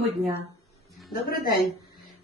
Доброго дня! Добрий день!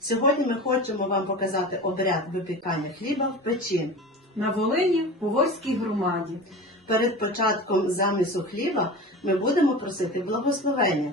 Сьогодні ми хочемо вам показати обряд випікання хліба в печі. На Волині Поворській громаді. Перед початком замісу хліба ми будемо просити благословення.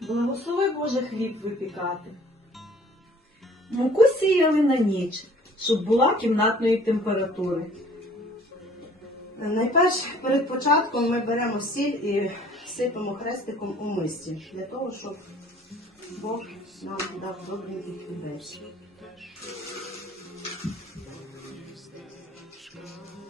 Благослови Боже хліб випікати. Муку сіяли на ніч, щоб була кімнатної температури. Найперше, перед початком ми беремо сіль і сипемо хрестиком у мисці, для того, щоб Бог нам дав добренький хлібець.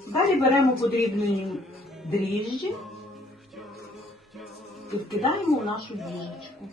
Далі беремо подрібнені дріжджі і вкидаємо в нашу діжечку.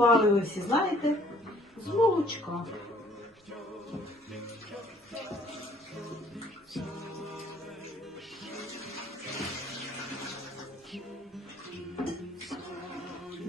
Готували ви всі знаєте, з молочка.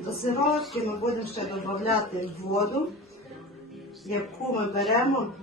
До сироватки ми будемо ще додати воду, яку ми беремо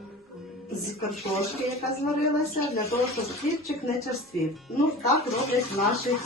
з картошки, яка зварилася, для того, щоб хлібчик не черствів. Ну, так роблять в наших.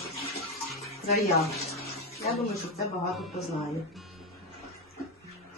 Я думаю, що це багато хто знає.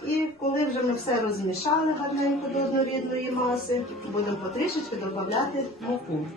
І коли вже ми все розмішали гарненько до однорідної маси, будемо потрішечки додати муку.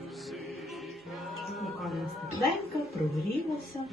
Мука у нас тепленька, прогрілася.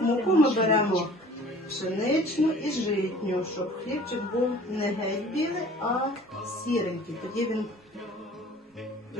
Муку ми беремо пшеничну і житню, щоб хлібчик був не геть білий, а сіренький. Тоді він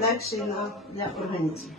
легший для організму.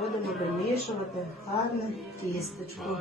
Будемо вимішувати гарне тістечко.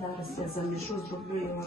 Зараз я замішу, зроблю його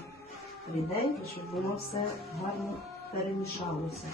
ріденько, щоб воно все гарно перемішалося.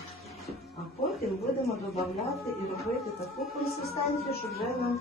А потім будемо додавати і робити таку консистенцію, щоб вже нам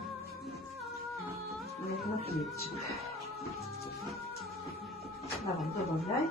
як на хлібчик. Давай, додай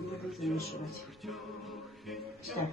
і буду змішувати. Так.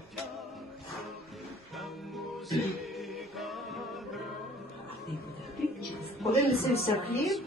Коли несився хліб,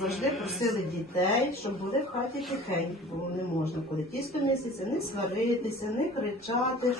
завжди просили дітей, щоб були в хаті тихенько, бо не можна, коли тісто місяця, не сваритися, не кричати,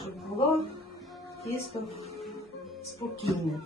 щоб було тісто спокійне.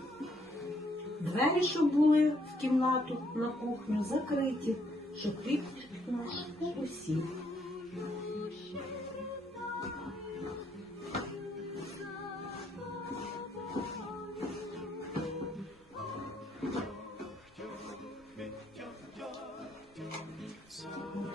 Двері, щоб були в кімнату на кухню, закриті, щоб хліб наш.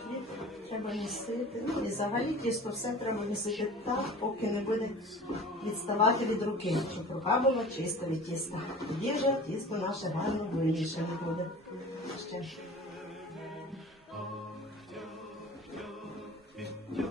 Хліб треба місити. Ну і взагалі тісто все треба місити так, поки не буде відставати від руки, щоб рука була чиста від тіста. Тоді вже тісто наше гарно вимішане буде. Ще. Ще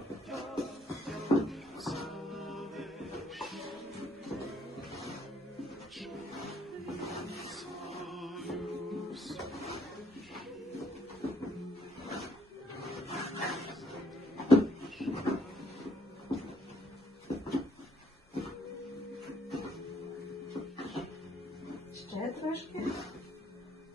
трошки.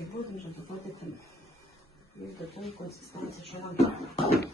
І будемо вже доводити їх до тої консистенції, що нам треба.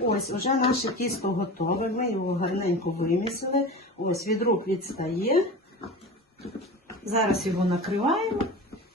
Ось, вже наше тісто готове. Ми його гарненько вимісили. Ось від рук відстає. Зараз його накриваємо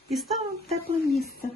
і ставимо в тепле місце,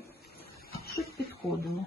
щоб підходило.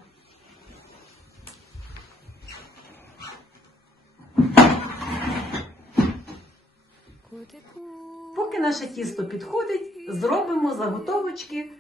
Поки наше тісто підходить, зробимо заготовочки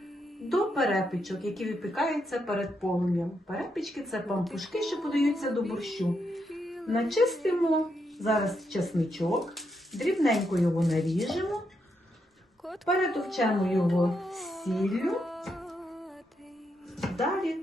до перепічок, які випікаються перед полум'ям. Перепічки це пампушки, що подаються до борщу. Начистимо зараз чесничок, дрібненько його наріжемо, перетовчемо його сіллю, далі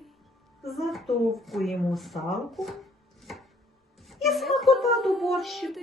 затовкуємо салку і смакота до борщику.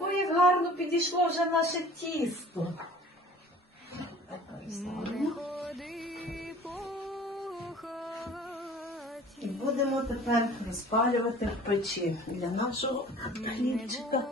Ой, як гарно підійшло вже наше тісто. І будемо тепер розпалювати в печі для нашого хлібчика.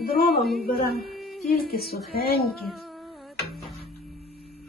Дрова ми беремо тільки сухенькі.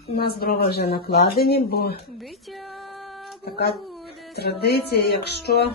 У нас дрова вже накладені, бо така традиція, якщо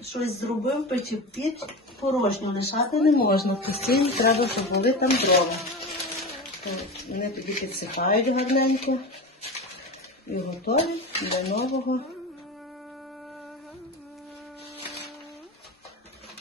щось зробив печі, піч порожньо лишати не можна. Постійно треба, щоб були там дрова. Вони тоді підсихають гарненько і готові для нового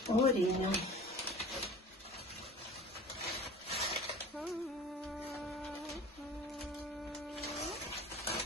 горіння.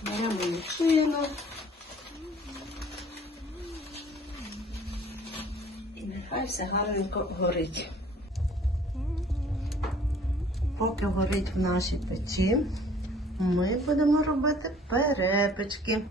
Беремо лічину. І нехай все гарненько горить. Поки горить в нашій печі, ми будемо робити перепечки.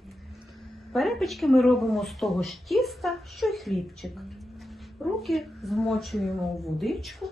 Перепічки ми робимо з того ж тіста, що й хлібчик. Руки змочуємо у водичку,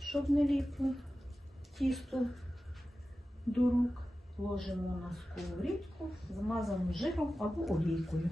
щоб не ліпли тісто до рук. Ложимо на сковорідку, змазану жиром або олійкою.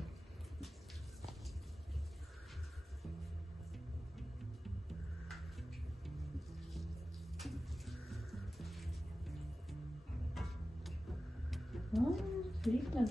Ліпне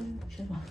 не почала.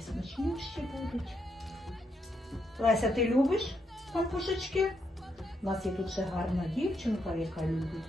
Ой, смачнющі будуть. Леся, ти любиш пампушечки? У нас є тут ще гарна дівчинка, яка любить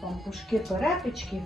пампушки, перепечки.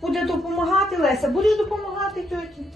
Буде допомагати, Леся, будеш допомагати тьоті?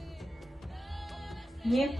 Ні?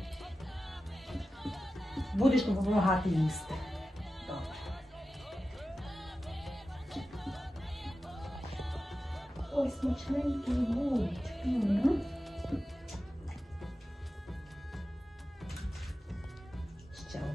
Будеш допомагати їсти. Ой, смачненькі будуть.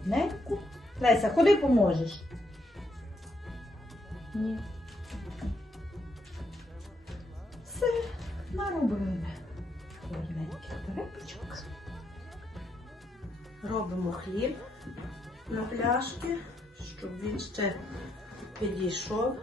Одненьку. Леся, ходи поможеш. Ні. Все, наробили. Гарненьких перепічок. Робимо хліб на пляшки, щоб він ще підійшов,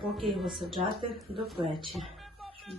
поки його саджати до печі. Щоб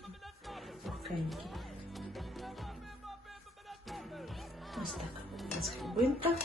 Хлібинка.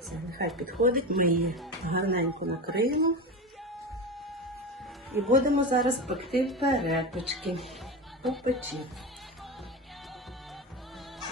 Все, нехай підходить. Ми її гарненько накриємо. І будемо зараз пекти перепечки у печі.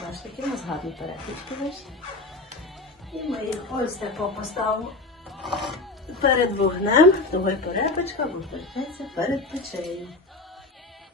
Бачите, які у нас гарні перепічки вийшли. І ми їх ось тако поставимо перед вогнем, того й перепечка, бо печеться перед печею.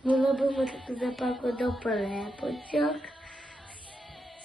Ми робимо запаку до перепочок.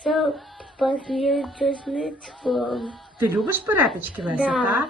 Це пахне чесничком. Ти любиш перепічки, Леся, Да. так?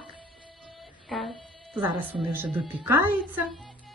Так. Зараз вони вже допікаються.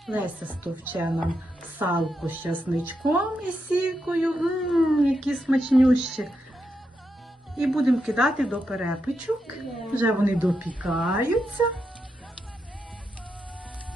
Леся стовче нам салку з часничком і сількою. Мм, які смачнющі. І будемо кидати до перепічок. Вже вони допікаються.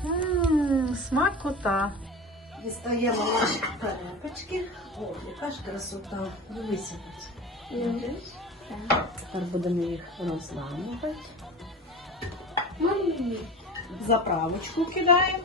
Мм, смакота. Дістаємо наші перепечки. О, яка ж красота. Дивися. Тепер будемо їх розламувати. Мамі, Заправочку кидаємо.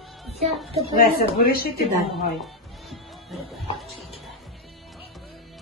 Леся, і ти Кидай. Перепечки кидаємо.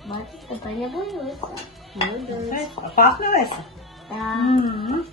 бачиш, тепер не боюся. Молодець. А пахне Леся? Так.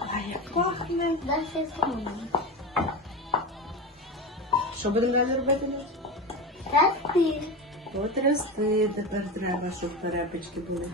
А як пахне. Далі знову. Що будемо далі робити? Так ти. Потрясти тепер треба, щоб перепечки були.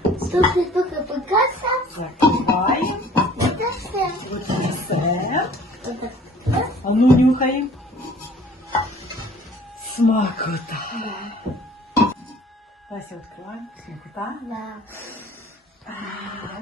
Ти поки покаса, Закриваємо. це все. А ну нюхаємо. Смакота. Да. Леся, відкриваємо. Смакота. Да.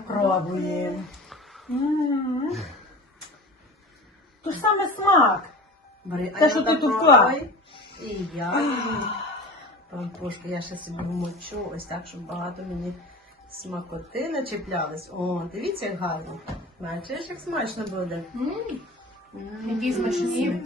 Пробуємо. М. То ж саме смак. Бери, Те, що ти тупла. І я візьму. Пампушку, я ще собі вмочу, ось так, щоб багато мені смакоти начіплялись. О, дивіться, як гарно. Бачиш, як смачно буде. Які смачні.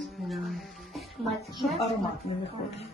Щоб аромат не виходить.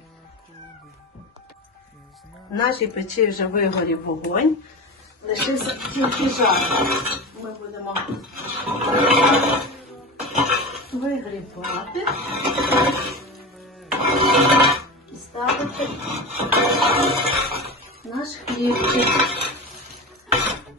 В нашій печі вже вигорів вогонь. Лишився тільки жар. Ми будемо вигрібати і ставити наш хлібчик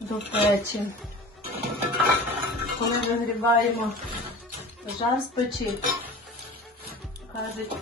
до печі. Коли вигрібаємо жар з печі, кажуть,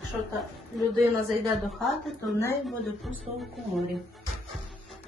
Якщо та людина зайде до хати, то в неї буде пусто в коморі.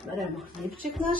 Беремо хлібчик наш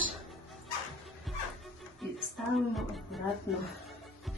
і ставимо акуратно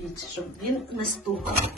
піч, щоб він не стукав.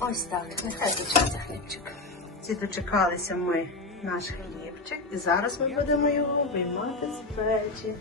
Ось так, нехай дочекається хлібчик. Ці дочекалися ми наш хлібчик, і зараз ми будемо його виймати з печі.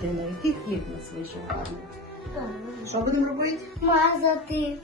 Дитина, який хліб у нас вийшов гарний. Що будемо робити? Мазати.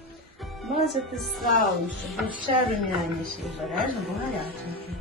Мазати салом, щоб був ще рум'яніший. Бережно, бо гаряченький.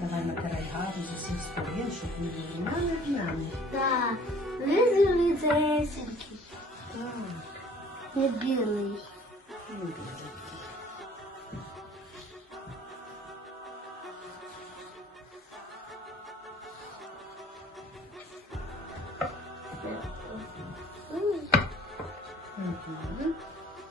Давай натирай гарно з усіх сторін, щоб він був рум'яний рум'яний. Так. Визили цесенький. Так, Не білий. ну, біленький.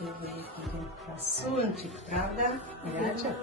Диви, красунчик, правда? Гаряча?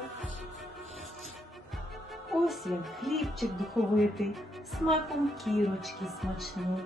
Ось він, хлібчик духовитий, смаком кірочки смачний.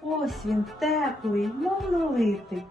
Ось він теплий, мов налитий,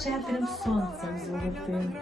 щедрим сонцем золотим.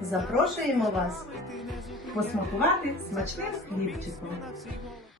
Запрошуємо вас Посмакувати смачним хлібчиком.